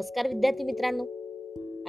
नमस्कार विद्यार्थी मित्रांनो.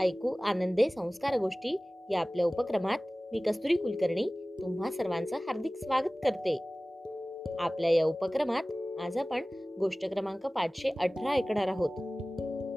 ऐकू आनंदे संस्कार गोष्टी या आपल्या उपक्रमात मी कस्तुरी कुलकर्णी तुम्हा सर्वांचं हार्दिक स्वागत करते. आपल्या या उपक्रमात आज आपण गोष्ट क्रमांक पाचशे अठरा ऐकणार आहोत.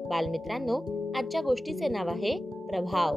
बालमित्रांनो आजच्या गोष्टीचे नाव आहे प्रभाव.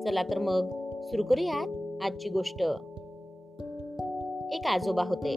चला तर मग सुरू करूयात आजची गोष्ट. एक आजोबा होते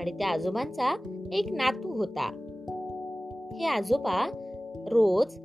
आणि त्या आजोबांचा एक नातू होता. हे आजोबा रोज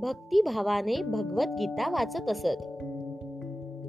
भक्तिभावाने भगवत गीता वाचत असत.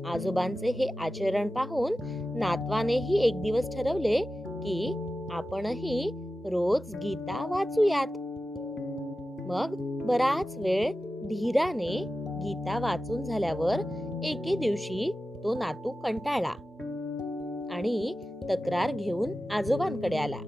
आजोबांचे हे आचरण पाहून नातवानेही एक दिवस ठरवले की आपणही रोज गीता वाचूयात. मग बराच वेळ धीराने गीता वाचून झाल्यावर एके दिवशी तो नातू कंटाळला आणि तक्रार घेऊन आजोबांकडे आला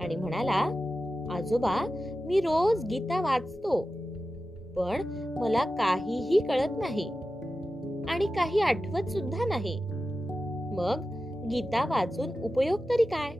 आणि म्हणाला आजोबा मी रोज गीता वाचतो. पण मला काहीही कळत नाही. आणि काही आठवत सुद्धा नाही. मग गीता वाचून उपयोग तरी काय?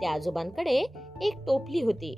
त्या आजोबांकडे एक टोपली होती.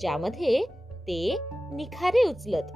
ज्यामध्ये ते निखारे उचलत.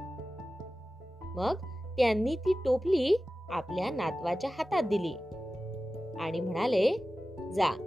मग त्यांनी ती टोपली आपल्या नातवाच्या हातात दिली. आणि म्हणाले जा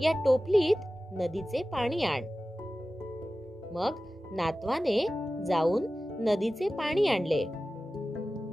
या टोपलीत नदीचे पाणी आण. मग नातवाने जाऊन नदीचे पाणी आणले.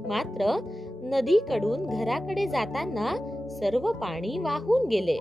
मात्र नदीकडून घराकडे जाताना सर्व पाणी वाहून गेले.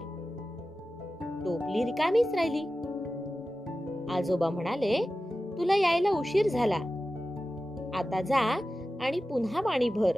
टोपली रिकामीच राहिली. आजोबा म्हणाले तुला यायला उशीर झाला. आता जा आणि पुन्हा पाणी भर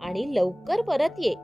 आणि लवकर परत ये.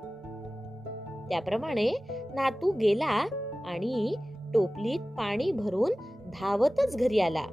त्याप्रमाणे नातू गेला आणि टोपलीत पाणी भरून धावतच घरी आला.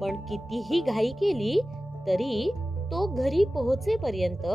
पण कितीही घाई केली तरी तो घरी पोहोचेपर्यंत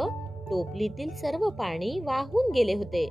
टोपलीतील सर्व पाणी वाहून गेले होते.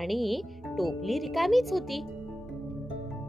आणि टोपली रिकामीच होती.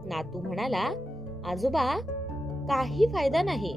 नातू म्हणाला आजोबा काही फायदा नाही.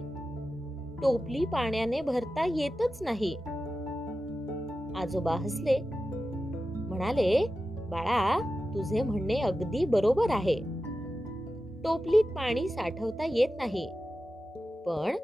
टोपली पाण्याने भरता येतच नाही. आजोबा हसले. म्हणाले बाळा तुझे म्हणणे अगदी बरोबर आहे. टोपलीत पाणी साठवता येत नाही. पण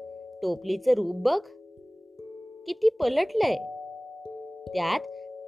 टोपलीचं रूप बघ. किती पलटलंय. त्यात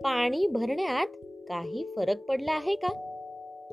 पाणी भरण्यात काही फरक पडला आहे का?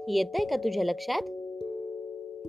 येतय का तुझ्या लक्षात?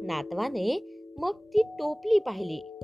नातवाने मग ती टोपली पाहिली.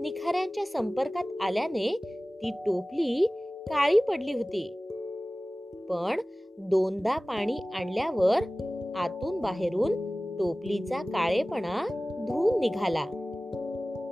निखाऱ्यांच्या संपर्कात आल्याने ती टोपली काळी पडली होती. पण दोनदा पाणी आणल्यावर आतून बाहेरून टोपलीचा काळेपणा धुवून निघाला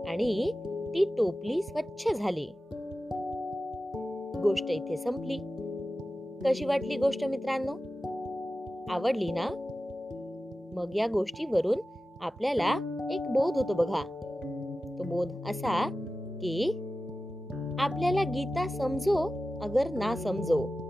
आणि ती टोपली स्वच्छ झाली. गोष्ट इथे संपली. कशी वाटली गोष्ट मित्रांनो? आवडली ना? मग या गोष्टीवरून आपल्याला एक बोध होतो बघा. तो बोध असा की आपल्याला गीता समजो अगर ना समजो.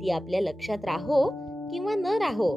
ती आपल्या लक्षात राहो किंवा न राहो.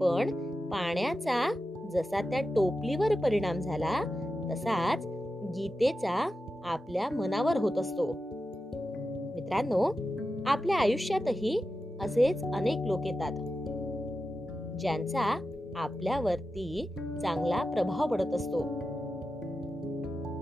पण पाण्याचा जसा त्या टोपलीवर परिणाम झाला तसाच गीतेचा आपल्या मनावर होत असतो. मित्रांनो आपल्या आयुष्यातही असेच अनेक लोक येतात ज्यांचा आपल्यावरती चांगला प्रभाव पडत असतो.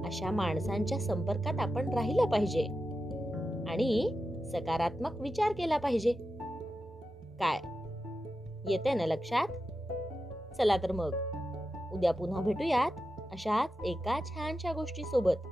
अशा माणसांच्या संपर्कात आपण राहिलं पाहिजे. आणि सकारात्मक विचार केला पाहिजे. काय? येते ना लक्षात? चला तर मग. उद्या पुन्हा भेटूयात अशाच एका छानशा गोष्टी सोबत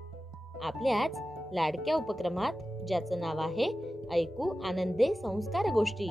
आपल्याच लाडक्या उपक्रमात ज्याचं नाव आहे ऐकू आनंदे संस्कार गोष्टी.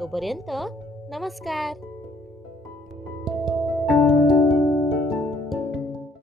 तोपर्यंत नमस्कार.